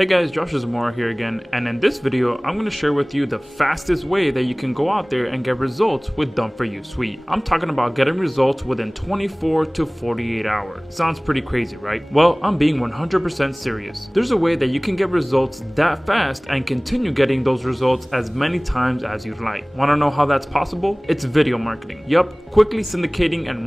Hey guys, Josh Zamora here again, and in this video, I'm going to share with you the fastest way that you can go out there and get results with Done For You Suite. I'm talking about getting results within 24 to 48 hours. Sounds pretty crazy, right? Well, I'm being 100% serious. There's a way that you can get results that fast and continue getting those results as many times as you'd like. Want to know how that's possible? It's video marketing. Yup, quickly syndicating and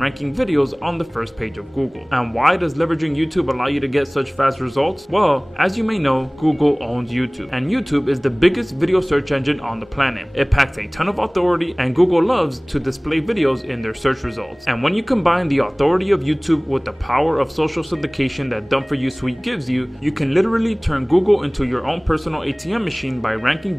ranking videos on the first page of Google. And why does leveraging YouTube allow you to get such fast results? Well, as you may know, Google owns YouTube, and YouTube is the biggest video search engine on the planet. It packs a ton of authority, and Google loves to display videos in their search results. And when you combine the authority of YouTube with the power of social syndication that Done For You Suite gives you, you can literally turn Google into your own personal ATM machine by ranking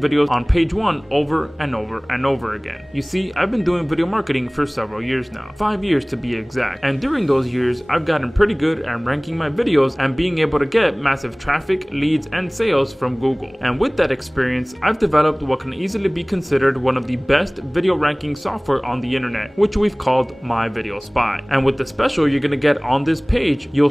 videos on page one over and over and over again. You see, I've been doing video marketing for several years now, five years to be exact. And during those years, I've gotten pretty good at ranking my videos and being able to get massive traffic, leads, and sales from Google. And with that experience, I've developed what can easily be considered one of the best video ranking software on the internet, which we've called My Video Spy. And with the special you're gonna get on this page, you'll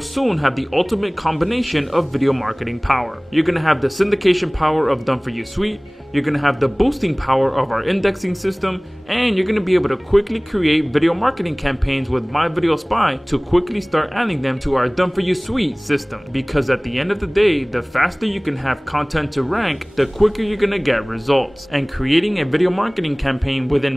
soon have the ultimate combination of video marketing power. You're gonna have the syndication power of Done For You Suite, you're going to have the boosting power of our indexing system, and you're going to be able to quickly create video marketing campaigns with My Video Spy to quickly start adding them to our Done For You Suite system. Because at the end of the day, the faster you can have content to rank, the quicker you're going to get results. And creating a video marketing campaign within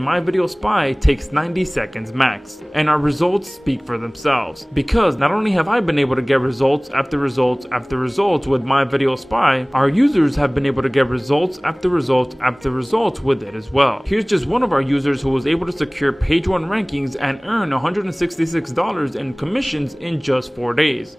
My Video Spy takes 90 seconds max. And our results speak for themselves. Because not only have I been able to get results after results after results with My Video Spy, our users have been able to get results after results results after results with it as well. Here's just one of our users who was able to secure page 1 rankings and earn $166 in commissions in just 4 days.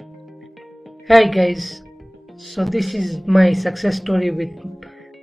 Hi guys, so this is my success story with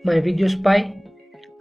my video spy.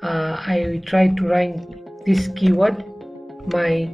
Uh, I tried to rank this keyword, my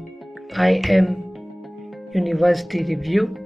IM University review,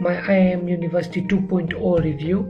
my IM University 2.0 review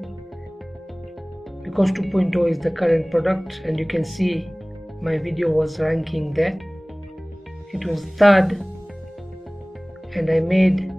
because 2.0 is the current product and you can see my video was ranking there. It was third and I made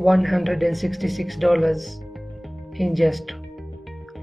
$166 in just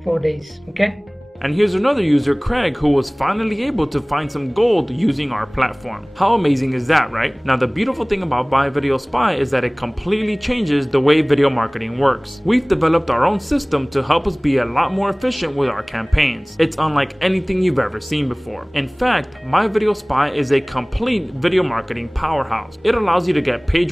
four days okay and here's another user, Craig, who was finally able to find some gold using our platform. How amazing is that, right? Now the beautiful thing about My Video Spy is that it completely changes the way video marketing works. We've developed our own system to help us be a lot more efficient with our campaigns. It's unlike anything you've ever seen before. In fact, My Video Spy is a complete video marketing powerhouse. It allows you to get page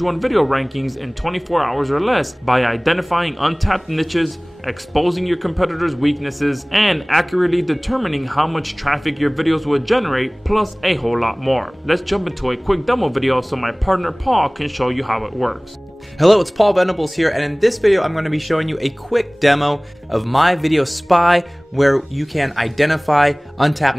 1 video rankings in 24 hours or less by identifying untapped niches, exposing your competitors' weaknesses, and accurately determining how much traffic your videos will generate, plus a whole lot more. Let's jump into a quick demo video so my partner Paul can show you how it works. Hello, it's Paul Venables here, and in this video, I'm going to be showing you a quick demo of My Video Spy, where you can identify untapped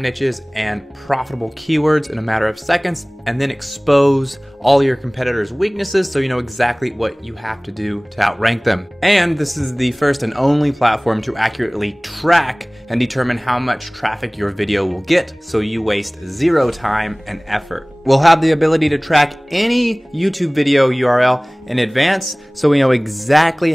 niches and profitable keywords in a matter of seconds, and then expose all your competitors' weaknesses so you know exactly what you have to do to outrank them. And this is the first and only platform to accurately track and determine how much traffic your video will get so you waste zero time and effort. We'll have the ability to track any YouTube video URL in advance so we know exactly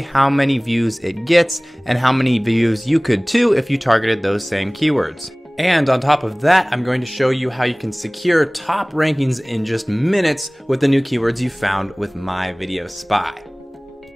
how many views it gets and how many views you could too if you targeted those same keywords. And on top of that, I'm going to show you how you can secure top rankings in just minutes with the new keywords you found with My Video Spy.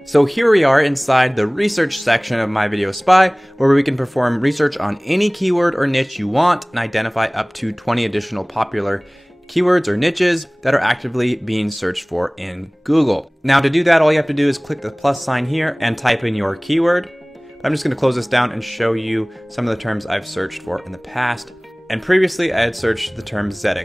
So here we are inside the research section of My Video Spy, where we can perform research on any keyword or niche you want and identify up to 20 additional popular keywords or niches that are actively being searched for in Google. Now to do that, all you have to do is click the plus sign here and type in your keyword. I'm just gonna close this down and show you some of the terms I've searched for in the past. And previously I had searched the term Zeta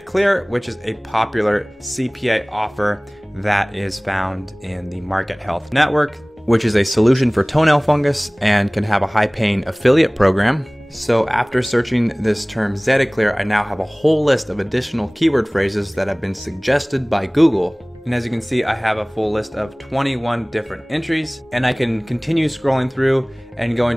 Clear, which is a popular CPA offer that is found in the Market Health Network, which is a solution for toenail fungus and can have a high paying affiliate program. So after searching this term Zetaclear, I now have a whole list of additional keyword phrases that have been suggested by Google. And as you can see, I have a full list of 21 different entries and I can continue scrolling through and going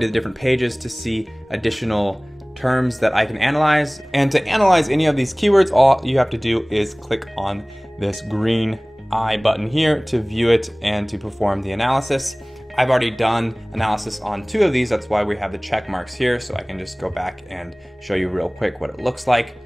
to the different pages to see additional terms that I can analyze. And to analyze any of these keywords, all you have to do is click on this green eye button here to view it and to perform the analysis. I've already done analysis on two of these. That's why we have the check marks here. So I can just go back and show you real quick what it looks like.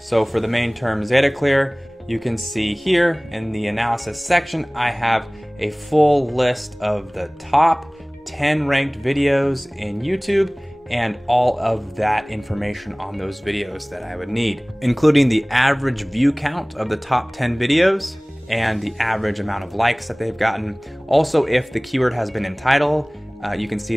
So for the main term ZetaClear, you can see here in the analysis section, I have a full list of the top 10 ranked videos in YouTube and all of that information on those videos that I would need, including the average view count of the top 10 videos and the average amount of likes that they've gotten. Also, if the keyword has been in title, uh, you can see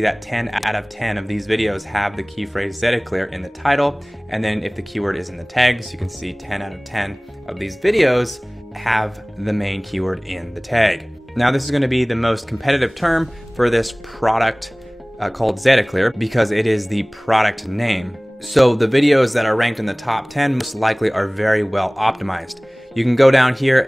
that 10 out of 10 of these videos have the key phrase ZetaClear in the title. And then if the keyword is in the tags, you can see 10 out of 10 of these videos have the main keyword in the tag. Now this is gonna be the most competitive term for this product uh, called ZetaClear because it is the product name. So the videos that are ranked in the top 10 most likely are very well optimized. You can go down here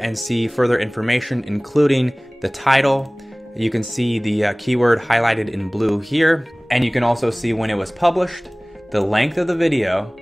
and see further information including the title, you can see the uh, keyword highlighted in blue here, and you can also see when it was published, the length of the video,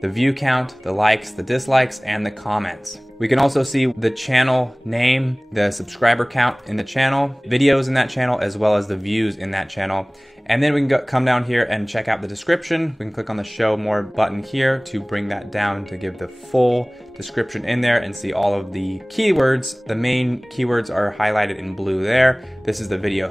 the view count, the likes, the dislikes, and the comments. We can also see the channel name, the subscriber count in the channel, videos in that channel, as well as the views in that channel. And then we can go, come down here and check out the description. We can click on the show more button here to bring that down to give the full description in there and see all of the keywords. The main keywords are highlighted in blue there. This is the video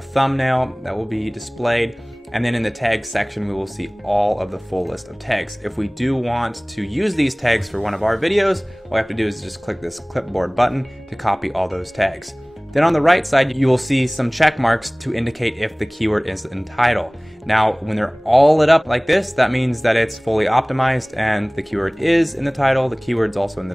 thumbnail that will be displayed. And then in the tags section, we will see all of the full list of tags. If we do want to use these tags for one of our videos, all we have to do is just click this clipboard button to copy all those tags. Then on the right side, you will see some check marks to indicate if the keyword is in title. Now, when they're all lit up like this, that means that it's fully optimized and the keyword is in the title, the keyword's also in the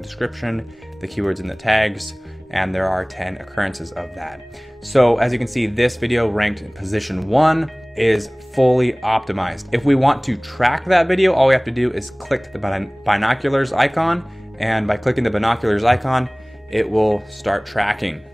description, the keyword's in the tags, and there are 10 occurrences of that. So as you can see, this video ranked in position one is fully optimized. If we want to track that video, all we have to do is click the binoculars icon, and by clicking the binoculars icon, it will start tracking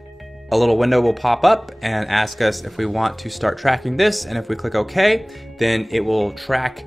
a little window will pop up and ask us if we want to start tracking this. And if we click OK, then it will track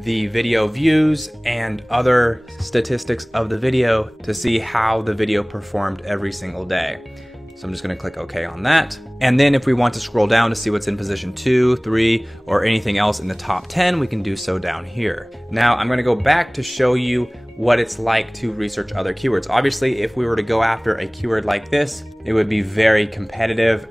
the video views and other statistics of the video to see how the video performed every single day. So I'm just gonna click OK on that. And then if we want to scroll down to see what's in position two, three, or anything else in the top 10, we can do so down here. Now I'm gonna go back to show you what it's like to research other keywords. Obviously, if we were to go after a keyword like this, it would be very competitive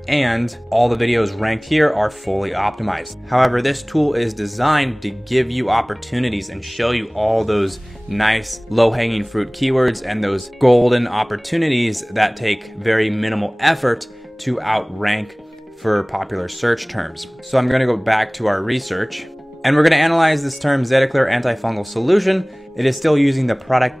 and all the videos ranked here are fully optimized. However, this tool is designed to give you opportunities and show you all those nice low hanging fruit keywords and those golden opportunities that take very minimal effort to outrank for popular search terms. So I'm gonna go back to our research and we're gonna analyze this term ZetaClear antifungal solution. It is still using the product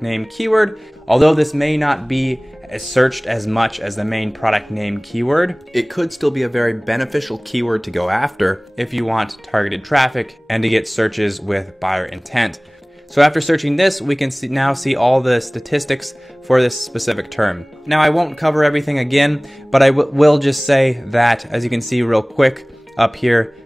name keyword, although this may not be searched as much as the main product name keyword, it could still be a very beneficial keyword to go after if you want targeted traffic and to get searches with buyer intent. So after searching this, we can see, now see all the statistics for this specific term. Now I won't cover everything again, but I will just say that as you can see real quick up here,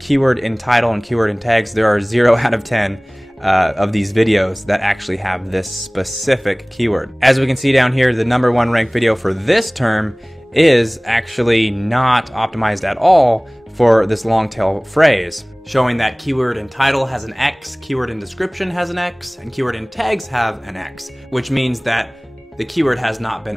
keyword in title and keyword in tags, there are zero out of 10 uh, of these videos that actually have this specific keyword. As we can see down here, the number one ranked video for this term is actually not optimized at all for this long tail phrase, showing that keyword in title has an X, keyword in description has an X, and keyword in tags have an X, which means that the keyword has not been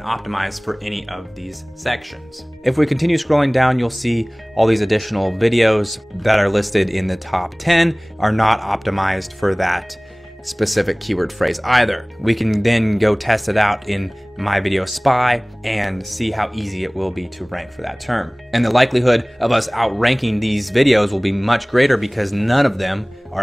optimized for any of these sections. If we continue scrolling down, you'll see all these additional videos that are listed in the top 10 are not optimized for that specific keyword phrase either. We can then go test it out in My Video Spy and see how easy it will be to rank for that term. And the likelihood of us outranking these videos will be much greater because none of them are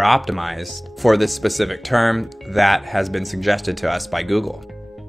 optimized for this specific term that has been suggested to us by Google.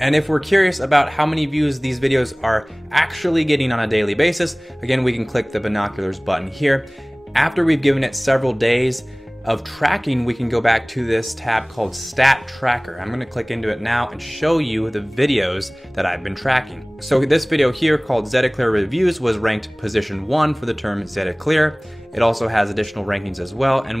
And if we're curious about how many views these videos are actually getting on a daily basis, again, we can click the binoculars button here. After we've given it several days of tracking, we can go back to this tab called Stat Tracker. I'm gonna click into it now and show you the videos that I've been tracking. So this video here called ZetaClear Reviews was ranked position one for the term ZetaClear. It also has additional rankings as well. And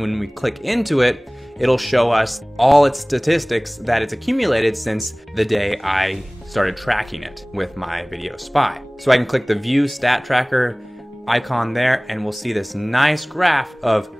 when we click into it, it'll show us all its statistics that it's accumulated since the day I started tracking it with my video spy. So I can click the view stat tracker icon there and we'll see this nice graph of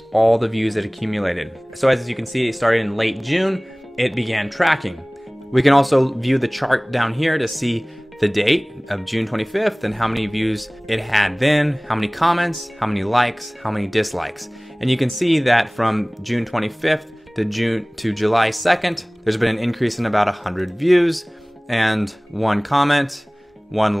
all the views that accumulated. So as you can see, it started in late June, it began tracking. We can also view the chart down here to see the date of June 25th and how many views it had then, how many comments, how many likes, how many dislikes. And you can see that from June 25th to June to July 2nd, there's been an increase in about 100 views and one comment, one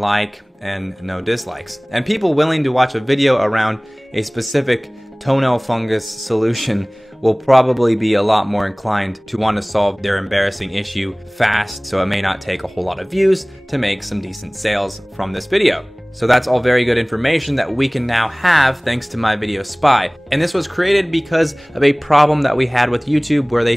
like, and no dislikes. And people willing to watch a video around a specific toenail fungus solution will probably be a lot more inclined to want to solve their embarrassing issue fast, so it may not take a whole lot of views to make some decent sales from this video. So that's all very good information that we can now have thanks to My Video Spy. And this was created because of a problem that we had with YouTube where they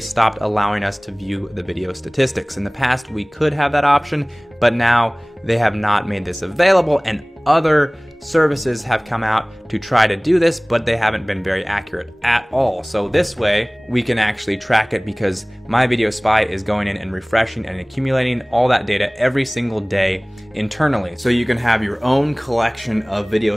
stopped allowing us to view the video statistics. In the past, we could have that option, but now they have not made this available and other services have come out to try to do this, but they haven't been very accurate at all. So this way, we can actually track it because My Video Spy is going in and refreshing and accumulating all that data every single day internally. So you can have your own collection of video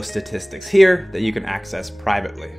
statistics here that you can access privately.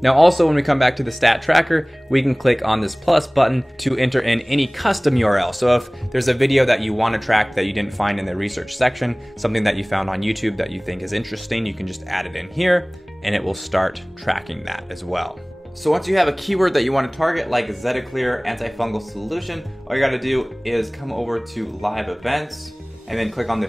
Now also when we come back to the stat tracker, we can click on this plus button to enter in any custom URL. So if there's a video that you want to track that you didn't find in the research section, something that you found on YouTube that you think is interesting, you can just add it in here and it will start tracking that as well. So once you have a keyword that you want to target like Zetaclear antifungal solution, all you got to do is come over to live events and then click on the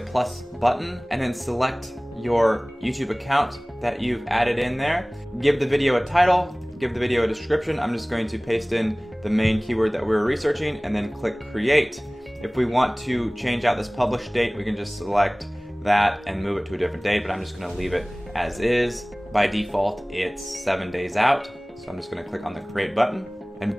plus button and then select your YouTube account that you've added in there. Give the video a title, give the video a description. I'm just going to paste in the main keyword that we are researching and then click create. If we want to change out this publish date, we can just select that and move it to a different date, but I'm just gonna leave it as is. By default, it's seven days out. So I'm just gonna click on the create button and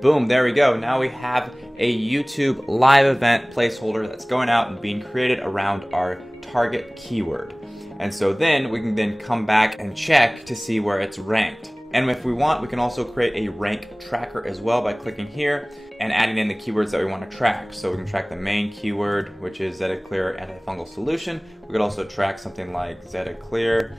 boom, there we go. Now we have a YouTube live event placeholder that's going out and being created around our target keyword. And so then we can then come back and check to see where it's ranked. And if we want, we can also create a rank tracker as well by clicking here and adding in the keywords that we want to track. So we can track the main keyword, which is Zetaclear antifungal solution. We could also track something like Zetaclear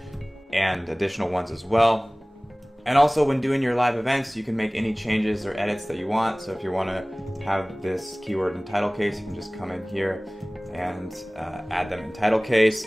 and additional ones as well. And also when doing your live events, you can make any changes or edits that you want. So if you want to have this keyword in title case, you can just come in here and uh, add them in title case.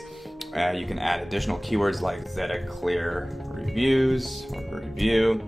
Uh, you can add additional keywords like Zeta Clear reviews or review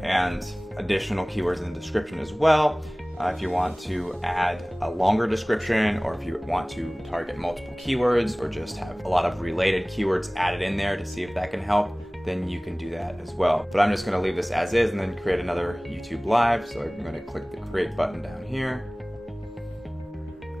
and additional keywords in the description as well. Uh, if you want to add a longer description or if you want to target multiple keywords or just have a lot of related keywords added in there to see if that can help, then you can do that as well. But I'm just gonna leave this as is and then create another YouTube live. So I'm gonna click the create button down here.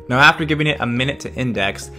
Now after giving it a minute to index,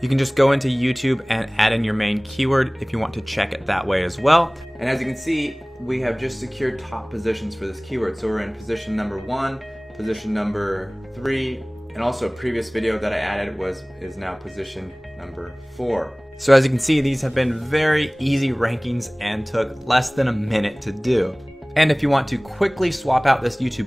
you can just go into YouTube and add in your main keyword if you want to check it that way as well. And as you can see, we have just secured top positions for this keyword. So we're in position number one, position number three, and also a previous video that I added was is now position number four. So as you can see, these have been very easy rankings and took less than a minute to do. And if you want to quickly swap out this YouTube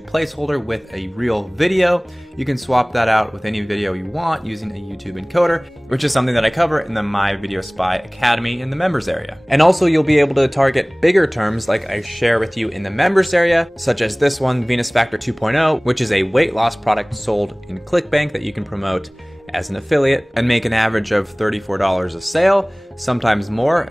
placeholder with a real video, you can swap that out with any video you want using a YouTube encoder, which is something that I cover in the My Video Spy Academy in the members area. And also you'll be able to target bigger terms like I share with you in the members area, such as this one, Venus Factor 2.0, which is a weight loss product sold in ClickBank that you can promote as an affiliate and make an average of $34 a sale, sometimes more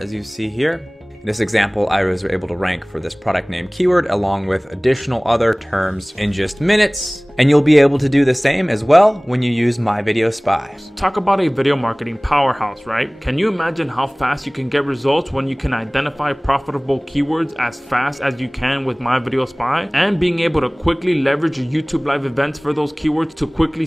as you see here. In this example, I was able to rank for this product name keyword along with additional other terms in just minutes. And you'll be able to do the same as well when you use My Video Spy. Talk about a video marketing powerhouse, right? Can you imagine how fast you can get results when you can identify profitable keywords as fast as you can with My Video Spy? And being able to quickly leverage your YouTube live events for those keywords to quickly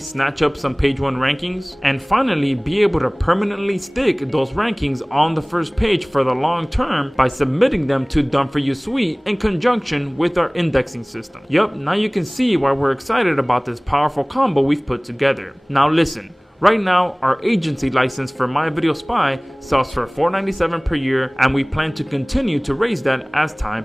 snatch up some page one rankings? And finally, be able to permanently stick those rankings on the first page for the long term by submitting them to Done For You Suite in conjunction with our indexing system. Yup, now you can see why we're excited about this powerful combo we've put together. Now listen, Right now, our agency license for My Video Spy sells for $4.97 per year, and we plan to continue to raise that as time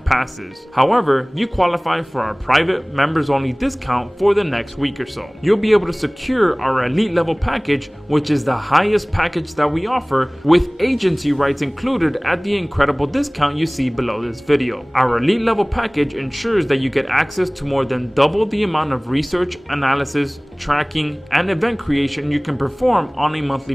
passes. However, you qualify for our private members only discount for the next week or so. You'll be able to secure our elite level package, which is the highest package that we offer, with agency rights included at the incredible discount you see below this video. Our elite level package ensures that you get access to more than double the amount of research, analysis, tracking, and event creation you can perform on a monthly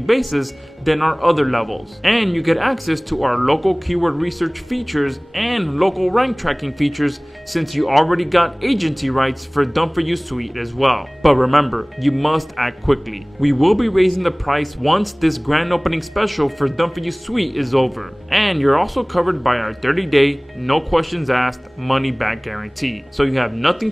basis than our other levels. And you get access to our local keyword research features and local rank tracking features since you already got agency rights for Done For You Suite as well. But remember, you must act quickly. We will be raising the price once this grand opening special for Done For You Suite is over. And you're also covered by our 30 day, no questions asked, money back guarantee. So you have nothing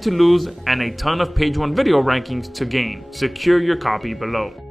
to lose and a ton of page one video rankings to gain. Secure your copy below.